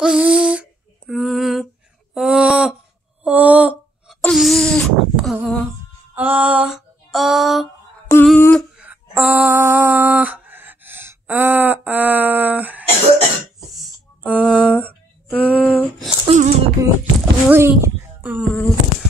呜，嗯，哦，哦，呜，啊，啊，嗯，啊，啊啊，嗯，嗯，嗯嗯嗯嗯。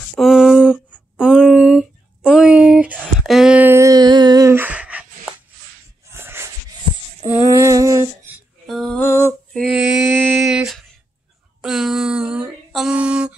um,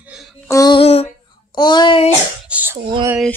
um, or, soy,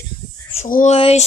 soy,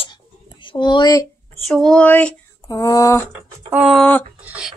soy, soy, uh, uh,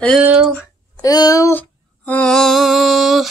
ooh, ooh, uh,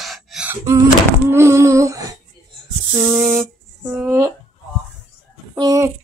mm, mm, mm, mm, mm,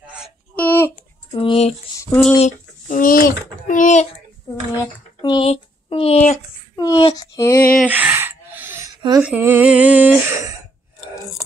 mm, me, me, me, me, me, me, me, me, mm.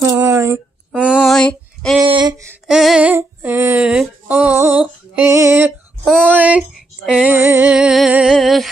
I, I, eh, eh, eh, oh, eh, oh, eh.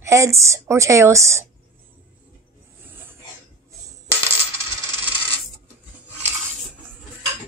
Heads or tails?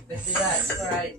But that's right.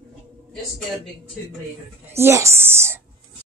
Just get a big two liter. Yes.